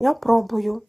Я пробую.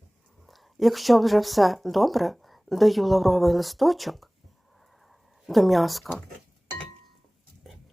Якщо вже все добре, даю лавровий листочок до м'яска.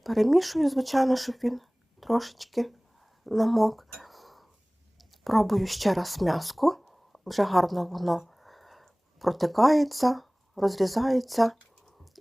Перемішую, звичайно, щоб він трошечки намок. Пробую ще раз м'яско. Вже гарно воно протикається, розрізається.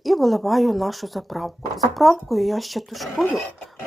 І виливаю нашу заправку. Заправкою я ще тушкую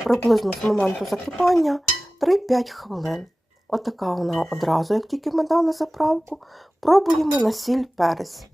приблизно з моменту закипання 3-5 хвилин. Отака вона одразу, як тільки ми дали заправку. Пробуємо на сіль перець.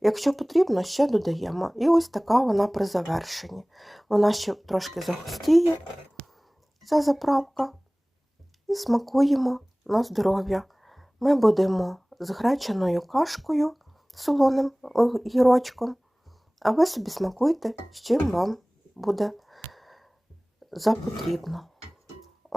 Якщо потрібно, ще додаємо. І ось така вона при завершенні. Вона ще трошки загустіє, ця заправка. І смакуємо на здоров'я. Ми будемо з гречаною кашкою, солоним гірочком. А ви собі смакуйте, з чим вам буде запотрібно.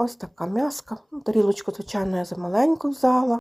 Ось така м'яска. Тарілочку, звичайно, я замаленьку взяла.